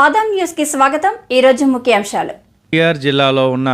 ఆదాం న్యూస్కి స్వాగతం. ఈరోజు ముఖ్యాంశాలు. టీఆర్ జిల్లాలో ఉన్న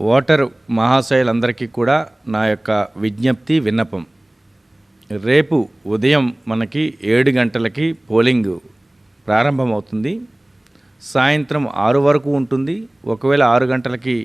ఓటర్ మహాశయులందరికీ కూడా నా యొక్క విజ్ఞప్తి విన్నపం. రేపు ఉదయం మనకి ఏడు గంటలకి పోలింగ్ ప్రారంభమవుతుంది. సాయంత్రం ఆరు వరకు ఉంటుంది. ఒకవేళ ఆరు గంటలకి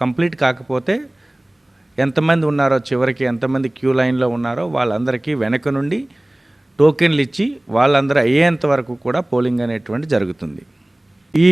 కంప్లీట్ కాకపోతే ఎంతమంది ఉన్నారో చివరికి ఎంతమంది క్యూ లైన్లో ఉన్నారో వాళ్ళందరికీ వెనక నుండి టోకెన్లు ఇచ్చి వాళ్ళందరూ అయ్యేంత వరకు కూడా పోలింగ్ అనేటువంటి జరుగుతుంది. ఈ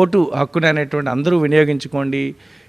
ఓటు హక్కుని అనేటువంటి అందరూ వినియోగించుకోండి.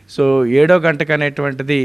సో ఏడో గంటకు అనేటువంటిది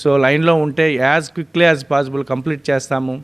సో లైన్లో ఉంటే as quickly as possible complete చేస్తాము.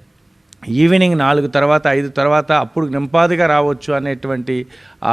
ఈవినింగ్ నాలుగు తర్వాత ఐదు తర్వాత అప్పుడు నింపాదిగా రావచ్చు అనేటువంటి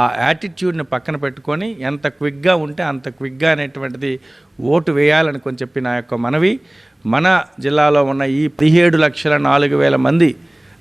ఆ యాటిట్యూడ్ని పక్కన పెట్టుకొని ఎంత క్విక్గా ఉంటే అంత క్విక్గా అనేటువంటిది ఓటు వేయాలని చెప్పి నా యొక్క మనవి. మన జిల్లాలో ఉన్న ఈ పదిహేడు లక్షల నాలుగు వేల మంది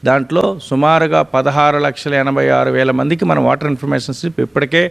దాంట్లో సుమారుగా పదహారు లక్షల ఎనభై ఆరు వేల మందికి మనం వాటర్ ఇన్ఫర్మేషన్ స్లిప్ ఇప్పటికే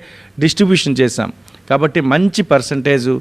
డిస్ట్రిబ్యూషన్ చేశాం. కాబట్టి మంచి పర్సంటేజు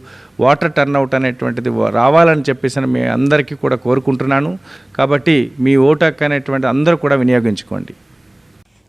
వాటర్ టర్న్అవుట్ అనేటువంటిది రావాలని చెప్పేసి మీ అందరికీ కూడా కోరుకుంటున్నాను. కాబట్టి మీ ఓటు హక్కు అనేటువంటి అందరూ కూడా వినియోగించుకోండి.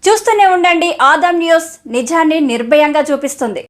చూస్తూనే ఉండండి. ఆదాం న్యూస్ నిజాన్ని నిర్భయంగా చూపిస్తుంది.